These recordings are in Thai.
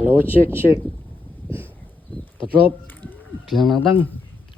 ฮัลโหลเช็คเช็คตรบเครื่องหนังตั้ง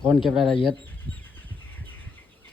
ก่อนเก็บรายละเอียด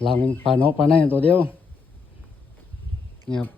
หลังภานอกภายในตัวเดียวเนี่ยครับ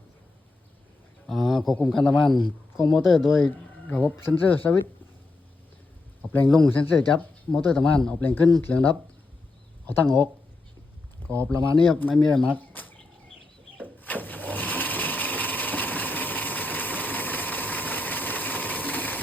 ควบคุมการทำงานของมอเตอร์โดยระบบเซนเซอร์สวิตช์เอาแปลงลงเซนเซอร์จับมอเตอร์ทำงานเอาแปลงขึ้นเครื่องดับ เอาตั้งออกก็ประมาณนี้ครับไม่มีอะไรมาก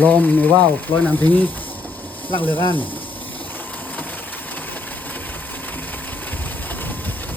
ลมมีว่าวลอยน้ำทิ้งลักเรือกัน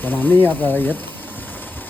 ประมาณนี้ครับรายละเอียด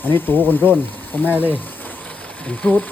อันนี้ตูคนโซนพ่อแม่เลยเป็นสูตร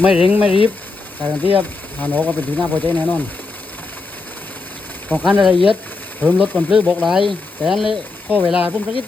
ไม่เร่งไม่รีบการที่ครับหาโนก็เป็นที่น่าพอใจแน่นอนของการรายละเอียดเพิ่มลดความปลื้บอกได้แต่อันเลยข้อเวลาพุ่มสักนิด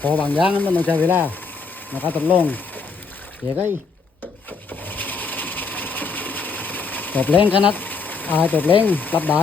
พอบางอย่างมันต้องใช้เวลาในการทดลง ดี๋ยวก็ตบแรงขนาดอายตบแรงรับได้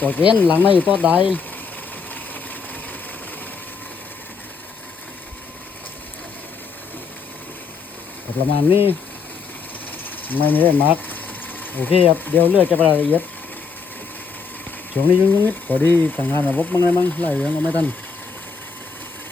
ตัวเกณฑ์หลังไม่ตัวได้ประมาณนี้ ไม่มีอะไรมากโอเคครับเดี๋ยวเลือกจะรายละเอียดช่วงนี้ยุ่งๆนิดพอดีทางงานระบบมั้งอะไรมั้งหลายเรื่องก็ไม่ทัน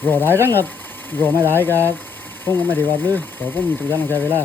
รอได้ทั้งครับรอไม่ได้ก็ ผมก็ไม่ได้ว่าหรือแต่ผมทุกอย่างต้องใช้เวลา